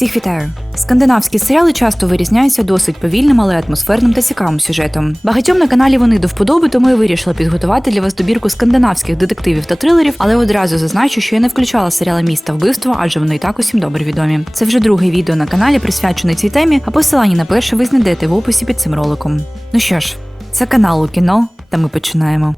Всіх вітаю! Скандинавські серіали часто вирізняються досить повільним, але атмосферним та цікавим сюжетом. Багатьом на каналі вони до вподоби, тому я вирішила підготувати для вас добірку скандинавських детективів та трилерів, але одразу зазначу, що я не включала серіали міста вбивство, адже вони і так усім добре відомі. Це вже друге відео на каналі, присвячене цій темі, а посилання на перше ви знайдете в описі під цим роликом. Ну що ж, це канал у кіно, та ми починаємо.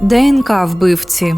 ДНК вбивці.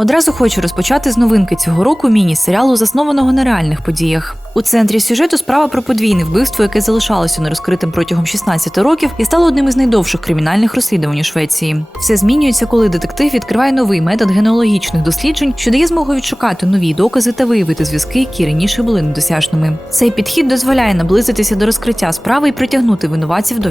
Одразу хочу розпочати з новинки цього року міні-серіалу, заснованого на реальних подіях. У центрі сюжету справа про подвійне вбивство, яке залишалося нерозкритим протягом 16 років і стало одним із найдовших кримінальних розслідувань у Швеції. Все змінюється, коли детектив відкриває новий метод генеалогічних досліджень, що дає змогу відшукати нові докази та виявити зв'язки, які раніше були недосяжними. Цей підхід дозволяє наблизитися до розкриття справи і притягнути винуватців до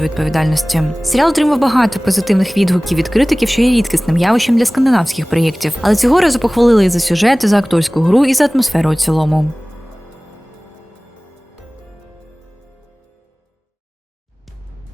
відповідальності. Серіал отримав багато позитивних відгуків від критиків, що є рідкісним явищем для скандинавських проєктів, але цього разу похвалили і за сюжет, і за акторську гру, і за атмосферу у цілому.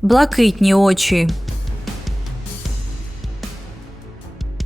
Блакитні очі.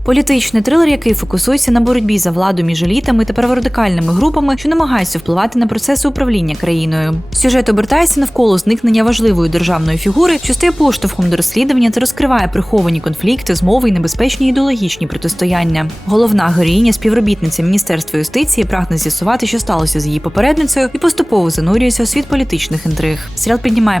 Політичний трилер, який фокусується на боротьбі за владу між елітами та праворадикальними групами, що намагаються впливати на процеси управління країною. Сюжет обертається навколо зникнення важливої державної фігури, що стає поштовхом до розслідування та розкриває приховані конфлікти, змови і небезпечні ідеологічні протистояння. Головна героїня, співробітниця Міністерства юстиції, прагне з'ясувати, що сталося з її попередницею, і поступово занурюється у світ політичних інтриг. Серіал піднімає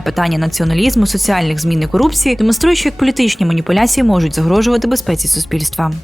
питання націоналізму, соціальних змін і корупції, демонструючи, як політичні маніпуляції можуть загрожувати безпеці суспільства.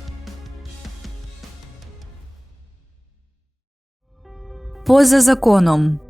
Поза законом.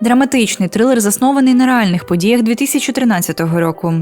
Драматичний трилер заснований на реальних подіях 2013 року.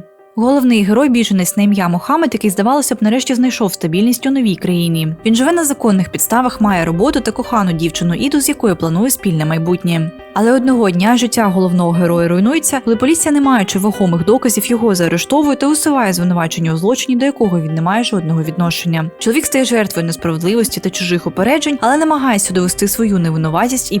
Головний герой біженець на ім'я Мохамед, який, здавалося б, нарешті знайшов стабільність у новій країні. Він живе на законних підставах, має роботу та кохану дівчину Іду, з якою планує спільне майбутнє. Але одного дня життя головного героя руйнується, коли поліція, не маючи вагомих доказів, його заарештовує та усуває звинувачення у злочині, до якого він не має жодного відношення. Чоловік стає жертвою несправедливості та чужих упереджень, але намагається довести свою невинуватість і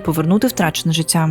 повернути втрачене життя.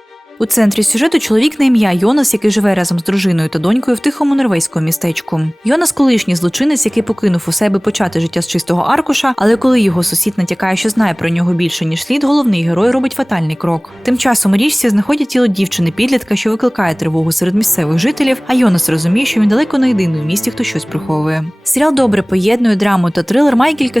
У центрі сюжету чоловік на ім'я Йонас, який живе разом з дружиною та донькою в тихому норвезькому містечку. Йонас колишній злочинець, який покинув у себе почати життя з чистого аркуша, але коли його сусід натякає, що знає про нього більше ніж слід, головний герой робить фатальний крок. Тим часом у річці знаходять тіло дівчини підлітка, що викликає тривогу серед місцевих жителів. А Йонас розуміє, що він далеко не єдиний у місті, хто щось приховує. Серіал добре поєднує драму та трилер, має кілька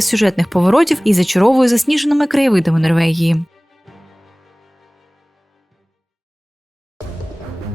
сюжетних поворотів і зачаровує засніженими краєвидами Норвегії.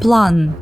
План.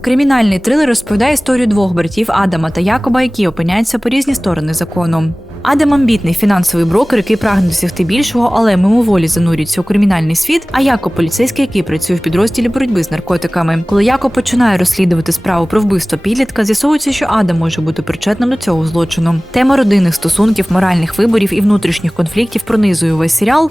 Кримінальний трилер розповідає історію двох братів Адама та Якоба, які опиняються по різні сторони закону. Адам амбітний фінансовий брокер, який прагне досягти більшого, але мимоволі занурюється у кримінальний світ. А Якоб поліцейський, який працює в підрозділі боротьби з наркотиками. Коли Якоб починає розслідувати справу про вбивство підлітка, з'ясовується, що Адам може бути причетним до цього злочину. Тема родинних стосунків, моральних виборів і внутрішніх конфліктів пронизує увесь серіал,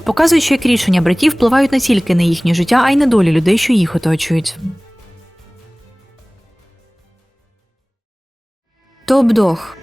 показуючи, як рішення братів впливають не тільки на їхнє життя, а й на долі людей, що їх оточують. Топ-дог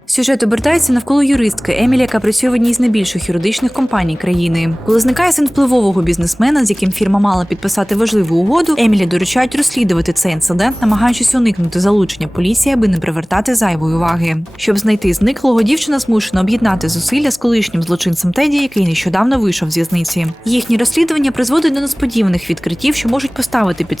Сюжет обертається навколо юристки Емілі, яка працює в одній з найбільших юридичних компаній країни. Коли зникає син впливового бізнесмена, з яким фірма мала підписати важливу угоду, Емілі доручають розслідувати цей інцидент, намагаючись уникнути залучення поліції, аби не привертати зайвої уваги. Щоб знайти зниклого, дівчина змушена об'єднати зусилля з колишнім злочинцем Теді, який нещодавно вийшов з в'язниці. Їхні розслідування призводить до несподіваних відкриттів, що можуть поставити під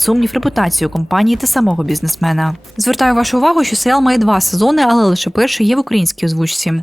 сумнів репутацію компанії та самого бізнесмена. Звертаю вашу увагу, що серіал має два сезони, але лише перший є в українській озвучці.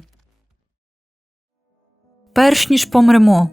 Перш ніж помремо.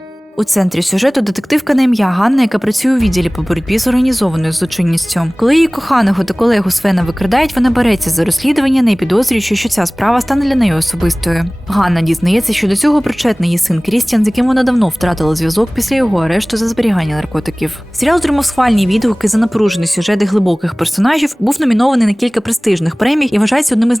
У центрі сюжету детективка на ім'я Ганна, яка працює у відділі по боротьбі з організованою злочинністю. Коли її коханого та колегу Свена викрадають, вона береться за розслідування, не підозрюючи, що ця справа стане для неї особистою. Ганна дізнається, що до цього причетний її син Крістіан, з яким вона давно втратила зв'язок після його арешту за зберігання наркотиків. Серіал схвальні відгуки за напружений сюжет і глибоких персонажів, був номінований на кілька престижних премій і вважається одним із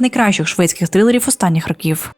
найкращих шведських трилерів останніх років.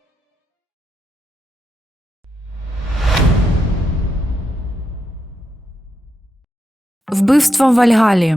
Вбивство в Вальгалі.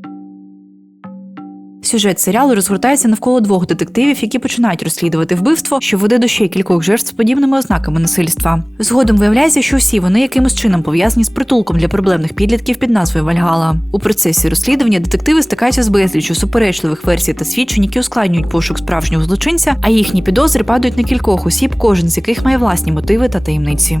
Сюжет серіалу розгортається навколо двох детективів, які починають розслідувати вбивство, що веде до ще кількох жертв з подібними ознаками насильства. Згодом виявляється, що всі вони якимось чином пов'язані з притулком для проблемних підлітків під назвою Вальгала. У процесі розслідування детективи стикаються з безліччю суперечливих версій та свідчень, які ускладнюють пошук справжнього злочинця, а їхні підозри падають на кількох осіб, кожен з яких має власні мотиви та таємниці.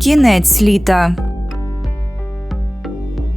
Кінець літа.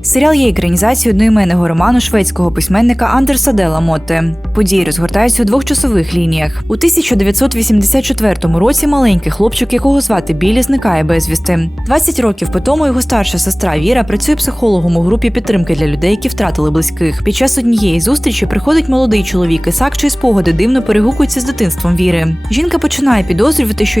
Серіал є екранізацією одноіменного роману шведського письменника Андерса Дела Мотте. Події розгортаються у двох часових лініях. У 1984 році маленький хлопчик, якого звати Білі, зникає безвісти. 20 років по тому його старша сестра Віра працює психологом у групі підтримки для людей, які втратили близьких. Під час однієї зустрічі приходить молодий чоловік Ісак, чиї спогади дивно перегукуються з дитинством Віри. Жінка починає підозрювати, що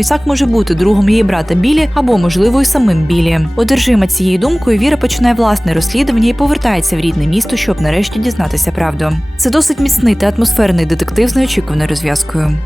Ісак може бути другом її брата Білі або, можливо, і самим Білі. Одержима цією думкою, Віра починає власне розслідування і повертається в рідне місто, щоб нарешті дізнатися правду. Це досить міцний та атмосферний детектив з неочікуваною розв'язкою.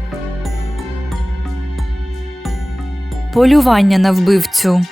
Полювання на вбивцю.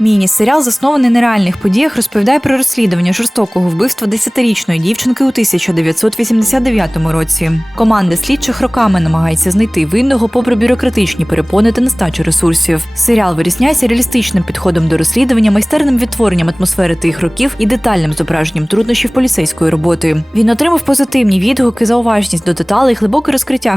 Міні-серіал, заснований на реальних подіях, розповідає про розслідування жорстокого вбивства 10-річної дівчинки у 1989 році. Команда слідчих роками намагається знайти винного попри бюрократичні перепони та нестачу ресурсів. Серіал вирізняється реалістичним підходом до розслідування, майстерним відтворенням атмосфери тих років і детальним зображенням труднощів поліцейської роботи. Він отримав позитивні відгуки за уважність до деталей, глибоке розкриття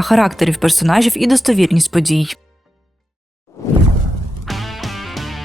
характерів персонажів і достовірність подій.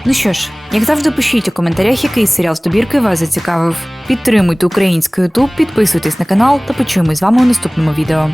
Ну що ж, як завжди, пишіть у коментарях, який серіал з добірки вас зацікавив. Підтримуйте український YouTube, підписуйтесь на канал та почуємось з вами у наступному відео.